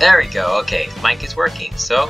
There we go, okay, mic is working. So,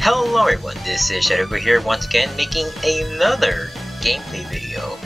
hello everyone, this is Shadoko here once again making another gameplay video.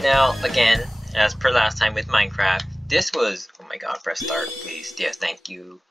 Now, again, as per last time with Minecraft, this was, oh my god, press start please, yes, thank you,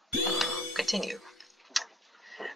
continue.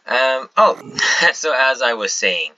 Um, oh, so as I was saying,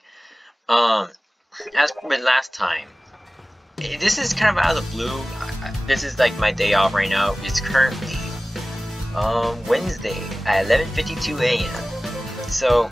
um, as with last time, this is kind of out of the blue, this is like my day off right now, it's currently um, Wednesday at 11.52 a.m. So,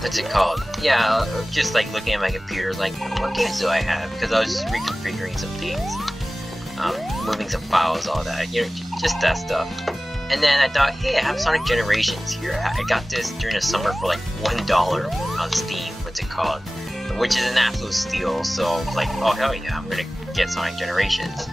what's it called? Yeah, just like looking at my computer, like, what games do I have? Because I was just reconfiguring some things, um, moving some files, all that, you know, just that stuff. And then I thought, hey, I have Sonic Generations here. I got this during the summer for like $1 on Steam, what's it called? Which is an absolute steal, so like, oh hell yeah, I'm gonna get Sonic Generations.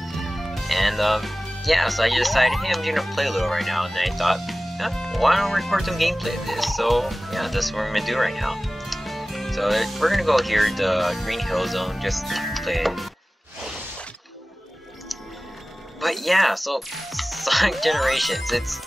And um, yeah, so I decided, hey, I'm play a little right now, and I thought, why don't I record some gameplay of this? So, yeah, that's what I'm gonna do right now. So, we're gonna go here, the Green Hill Zone, just play it. But yeah, so, Sonic Generations, it's,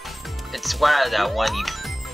it's one of the one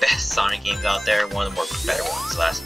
best Sonic games out there, one of the more better ones. Last,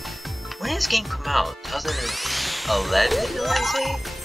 when did this game come out? 2011, I say?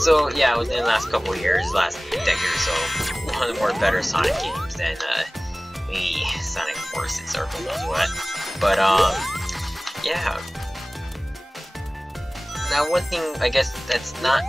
So yeah, within the last couple years, last decade or so, one of the more better Sonic games than uh, maybe Sonic Forces or who knows what. But um, yeah. Now one thing I guess that's not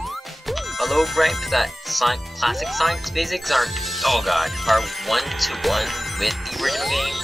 a little gripe is that Sonic classic Sonic physics aren't oh god are one to one with the original game.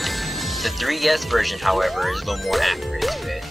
The 3DS version, however, is a little more accurate to it,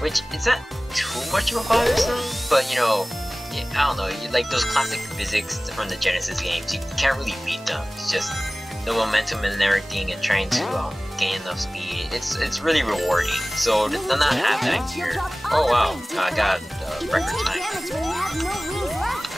which is not too much of a bothersome, but you know I don't know, you, like those classic physics from the Genesis games, you can't really beat them. It's just the momentum and everything and trying to um, gain enough speed. It's it's really rewarding. So to not have that here, oh wow, I got uh, record time.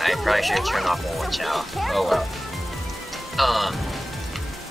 I probably should turn off one watch out. Oh well. Um,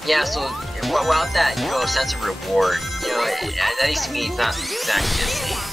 yeah. So without that, you know, sense of reward, you know, at least to me, it's not exactly the same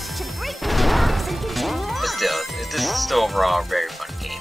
still, this is still overall a very fun game.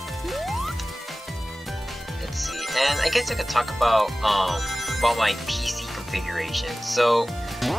Let's see, and I guess I could talk about um about my PC configuration. So,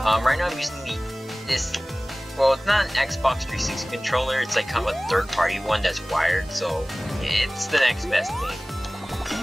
um, right now I'm using the this. Well, it's not an Xbox 360 controller. It's like kind of a third-party one that's wired, so it's the next best thing.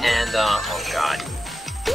And uh, oh god.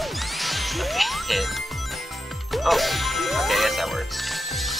oh, okay, I guess that works.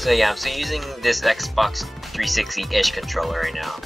So yeah, I'm so using this Xbox 360-ish controller right now.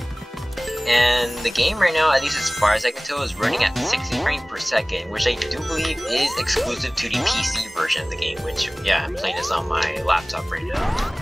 And the game right now, at least as far as I can tell, is running at 60 frames per second, which I do believe is exclusive to the PC version of the game, which, yeah, I'm playing this on my laptop right now.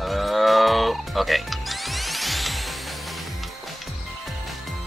Oh, uh, okay.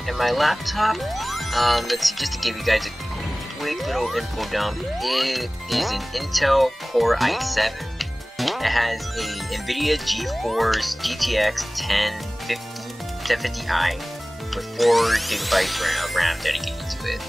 And my laptop, um, let's see, just to give you guys a quick little info dump, it is an Intel Core i7 it has a NVIDIA GeForce GTX 1050, Ti with 4 gigabytes of RAM dedicated to it.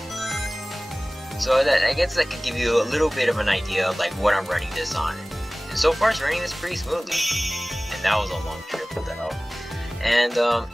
So that I guess that could give you a little bit of an idea of like what I'm running this on. And so far it's running this pretty smoothly. And that was a long trip, what the hell. And um,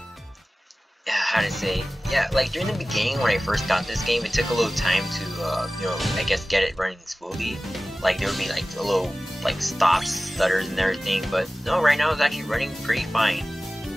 how to say, yeah, like during the beginning when I first got this game, it took a little time to, uh, you know, I guess get it running smoothly. Like there would be like a little like stops, stutters, and everything. But no, right now it's actually running pretty fine.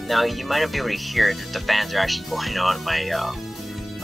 Now you might not be able to hear it. The fans are actually going on my uh,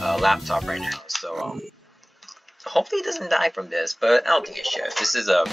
uh, laptop right now, so um, hopefully it doesn't die from this. But I don't think it should. This is a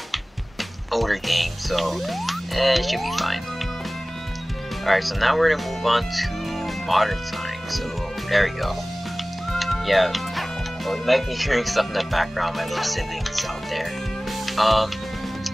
older game, so eh, it should be fine. Alright, so now we're gonna move on to Modern Sonic. So there we go. Yeah, well, you might be hearing stuff in the background, my little siblings out there. Um,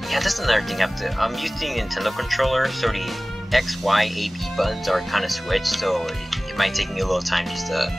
yeah, that's another thing I have to. I'm using Nintendo controller, so the X, Y, A, B buttons are kind of switched, so it, it, might take me a little time just to,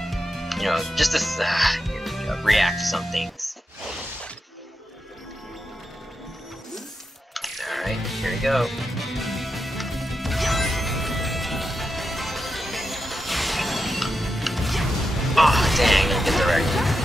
you know, just to uh, react to some things. Alright, here we go.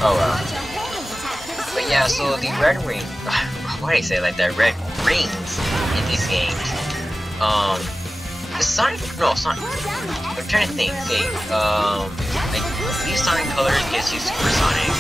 Oh, well. But yeah, so the red ring, why do I say like that? Red rings in these games, um, Is Sonic? No, Sonic. I'm trying to think. Okay, um, like these Sonic colors gives you Super Sonic.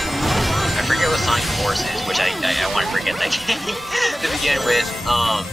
I forget what Sonic Force is, which I I, I want to forget that game to begin with. Um,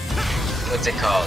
what's it called?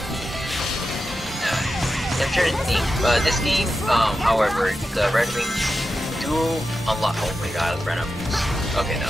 Uh, I'm trying to think. Uh, this game, um, however, the Red Wings do unlock. Oh my God, ran. Okay, no.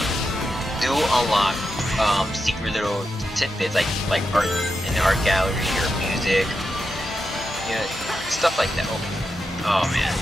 Do unlock um, secret little tidbits like like art in the art gallery or music, you know, stuff like that. Oh, oh man.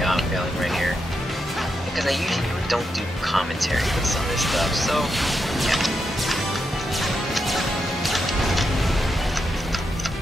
Yeah, I'm failing right here because I usually don't do commentary with some of this stuff. So yeah.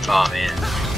Oh man.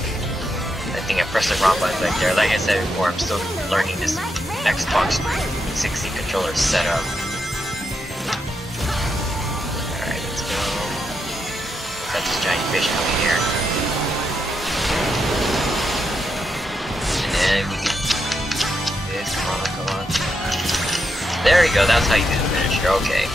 I think I pressed the wrong button back there. Like I said before, I'm still learning this Xbox 360 controller setup. Alright, let's go. got this giant fish coming here. And then we can this, on. There we go, that's how you do the finisher, okay.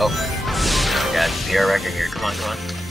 Oh. Gotta beat our record here, come on, come on.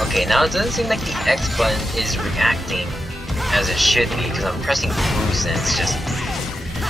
Okay, now it doesn't seem like the X button is reacting as it should be, because I'm pressing boost and it's just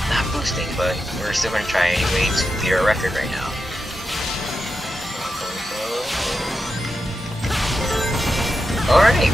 not boosting, but we're still gonna try anyway to beat our record right now. Alright!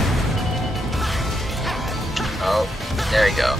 Oh, there we go.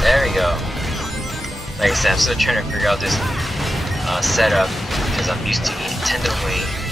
There we go. Like I said, I'm still trying to figure out this uh, setup because I'm used to the Nintendo way.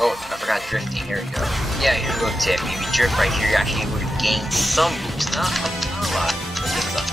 Oh, I forgot drifting. Here we go. Yeah, here's a little tip. If you drift right here, you're actually able to gain some boost. Not, not a lot, but just some.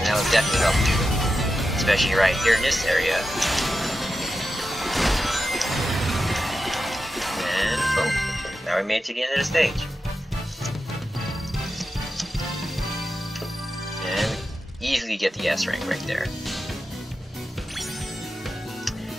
And that will definitely help you. Especially right here in this area. Now we made it to the end of the stage. And easily get the S rank right there.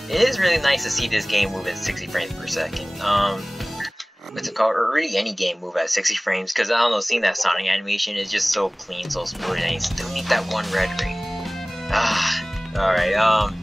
It is really nice to see this game move at 60 frames per second. Um, what's it called? Or really any game move at 60 frames, because I don't know, seeing that Sonic animation is just so clean, so smooth, and you still need that one red ring. Ah, alright, um,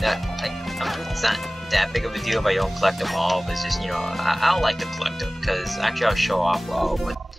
that, I, it's not that big of a deal if I don't collect them all, but it's just, you know, I, I don't like to collect them, because actually I'll show off well, what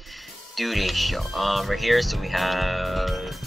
do they show? Um, right here, so we have...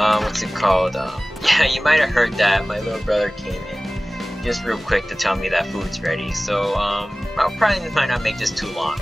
Um, what's it called? Um, yeah, you might have heard that. My little brother came in just real quick to tell me that food's ready. So, um, I'll probably might not make this too long.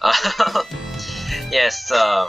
Uh, yes, uh,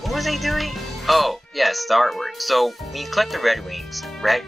what was I doing? Oh, yes, the artwork. So, you collect the red wings, red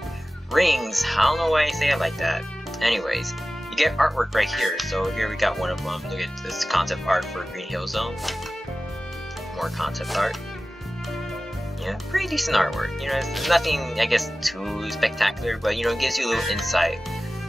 rings, I don't know why I say it like that. Anyways, you get artwork right here. So here we got one of them. Look at this concept art for Green Hill Zone. More concept art. Yeah, pretty decent artwork. You know, it's nothing, I guess, too spectacular, but you know, it gives you a little insight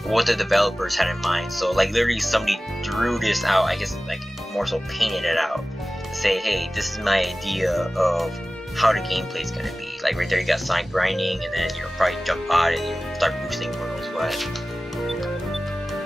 what the developers had in mind. So like literally somebody drew this out, I guess like more so painted it out. Say, hey, this is my idea of how the gameplay is gonna be. Like right there you got Sonic grinding and then you know probably jump out and you start boosting worlds, what.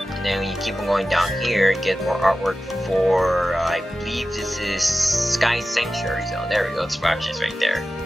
And then you keep on going down here, get more artwork for uh, I believe this is Sky Sanctuary Zone. There we go, it's right there.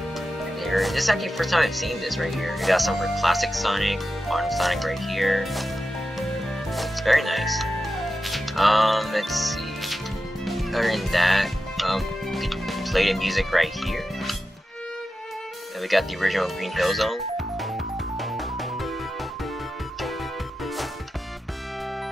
This is actually the first time I've seen this right here. We got some for Classic Sonic, Modern Sonic right here. It's very nice. Um, let's see. Other than that, um, we could play the music right here. And we got the original Green Hill Zone.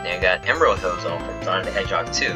Then I got Emerald Hill Zone from Sonic the Hedgehog 2.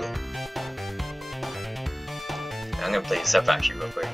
I'm gonna play this up actually real quick.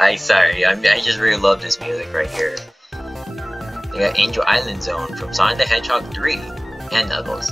I sorry, I, I just really love this music right here. They got Angel Island Zone from Sonic the Hedgehog 3 and Knuckles.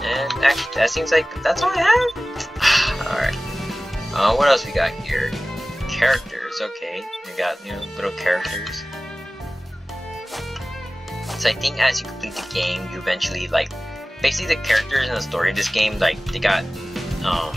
And that, that seems like that's all I have. Alright. Uh, what else we got here? Characters, okay. We got you know little characters. So I think as you complete the game, you eventually like basically the characters in the story of this game, like they got um,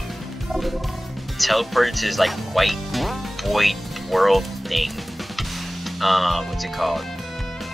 teleported to this like white void world thing. Um, what's it called?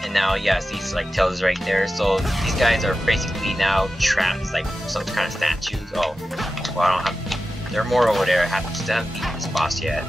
And now, yes, these like tails right there. So these guys are basically now trapped, like some kind of statues. Oh, well, I don't have. There are more over there. I haven't still haven't beaten this boss yet.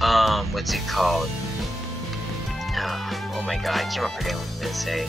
Um, what's it called? Uh, oh my god, I can't remember what I'm gonna say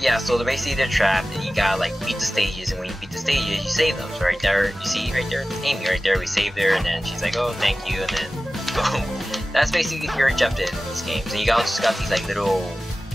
yeah, so basically they're trapped, and you gotta like beat the stages, and when you beat the stages, you save them. So right there, you see right there, Amy right there, we saved her, and then she's like, oh, thank you, and then boom. That's basically your objective in this game. So you got just got these like little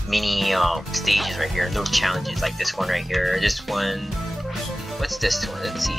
mini um, stages right here, little challenges like this one right here, this one. What's this one? Let's see.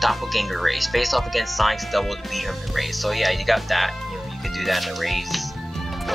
Doppelganger race, based off against Sonic's double Beaterman race. So yeah, you got that. You know, you could do that in the race.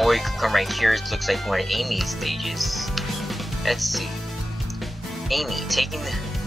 Or you could come right here. It looks like one of Amy's stages. Let's see. Amy, taking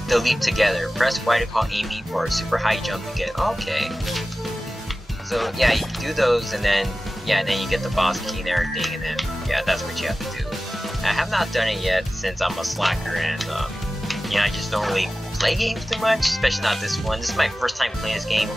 the leap together. Press Y to call Amy for a super high jump to get- okay. So yeah, you do those and then, yeah, and then you get the boss key and everything and then, yeah, that's what you have to do. I have not done it yet since I'm a slacker and, um, you know, I just don't really play games too much, especially not this one. This is my first time playing this game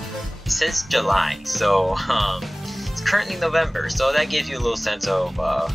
since July, so, um, it's currently November, so that gives you a little sense of, uh,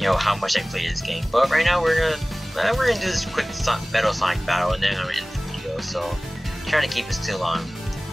you know, how much I play this game. But right now we're gonna uh, we're gonna do this quick Metal Sonic battle and then I'm gonna end the video. So I'm trying to keep this too long.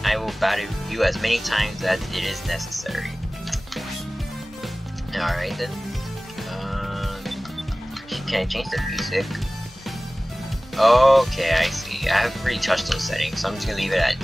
I will battle you as many times as it is necessary. Alright then. Um, can I change the music? Okay, I see. I haven't really touched those settings, so I'm just gonna leave it at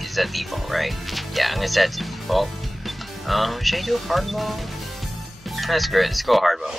is that default, right? Yeah, I'm gonna set it to default. Um, should I do a hard mode? That's great. Let's go hard mode.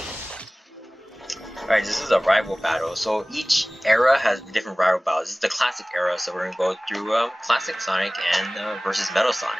Alright, this is a rival battle. So each era has different rival battles. This is the classic era, so we're gonna go through um, classic Sonic and uh, versus Metal Sonic.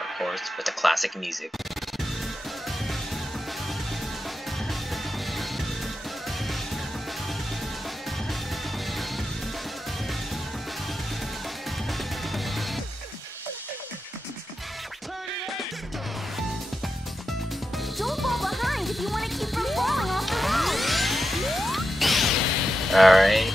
Of course, with the classic music. Alright.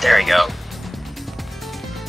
There we go.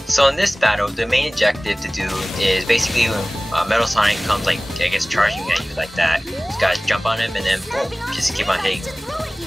So in this battle, the main objective to do is basically when uh, Metal Sonic comes like, I guess charging at you like that, you gotta jump on him and then boom, just keep on hitting.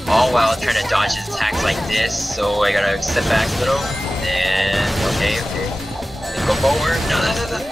All while trying to dodge his attacks like this, so I gotta step back a little, and okay, okay. Then go forward, no, no, no, no.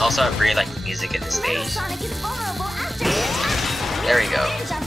Also, I really like the music in the stage. There we go.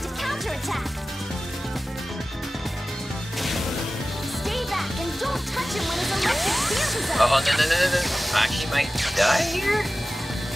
Oh, no, no, no, no. I actually might die here?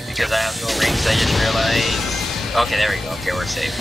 Because I have no rings, I just realized. Okay, there we go. Okay, we're safe.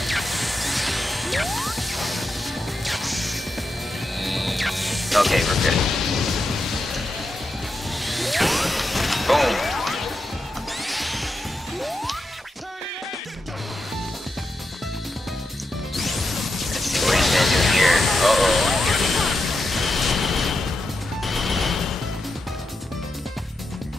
Mm, okay, we're good.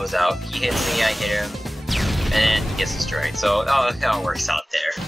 I equals out. He hits me, I hit him, and he gets destroyed. So, oh, it all works out there.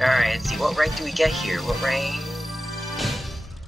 Alright, let's see. What rank do we get here? What rank?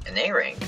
An A rank.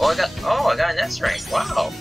Oh, I got. Oh, I got an S rank. Wow.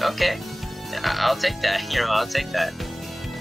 Okay. I'll take that. You know, I'll take that.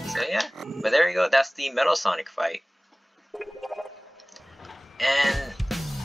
So yeah. But there you go. That's the Metal Sonic fight. And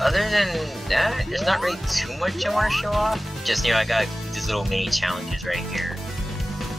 other than that, there's not really too much I want to show off. Just, you know, I got these little mini challenges right here.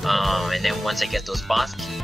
Um, and then once I get those boss keys,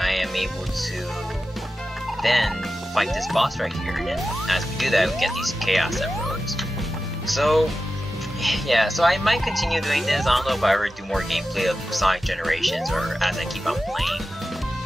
I am able to then fight this boss right here. And as we do that, we get these Chaos Emeralds. So, yeah, so I might continue doing this. I don't know if I ever do more gameplay of Sonic Generations or as I keep on playing.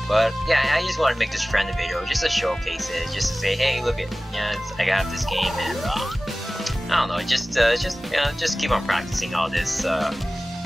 But yeah, I just want to make this random video just to showcase it, just to say, hey, look at, yeah, I got this game, and um, I don't know, just uh, just you know, just keep on practicing all this uh,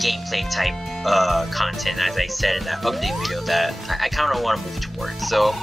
gameplay type uh, content, as I said in that update video that I, I kind of want to move towards. So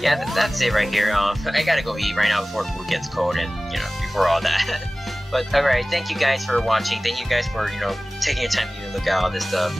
yeah, th that's it right here. Um, I gotta go eat right now before food gets cold, and you know, before all that. but alright, thank you guys for watching. Thank you guys for you know taking your time to look at all this stuff.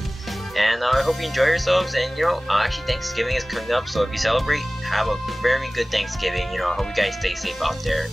And uh, I hope you enjoy yourselves. And you know, uh, actually Thanksgiving is coming up, so if you celebrate, have a very good Thanksgiving. You know, I hope you guys stay safe out there.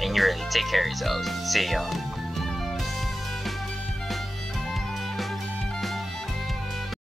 And you really take care of yourselves. See y'all.